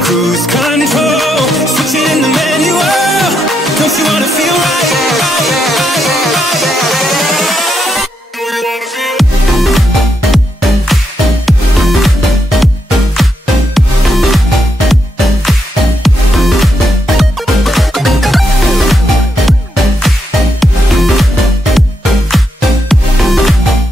cruise control.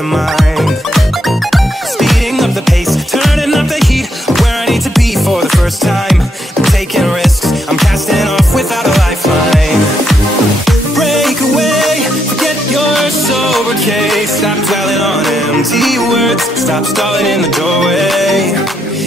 The mind. Speeding up the pace, turning up the heat. Where I need to be for the first time. I'm taking risks. I'm casting off without a lifeline. Break away, forget your sober case. Stop dwelling on empty words. Stop stalling in the doorway.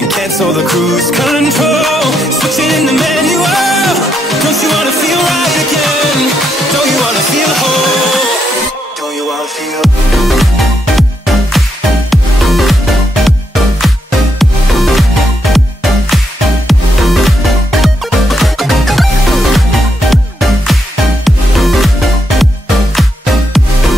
And cancel the cruise control. Switch it in the manual. Don't you wanna feel right again? Don't you wanna feel whole? Don't you wanna feel?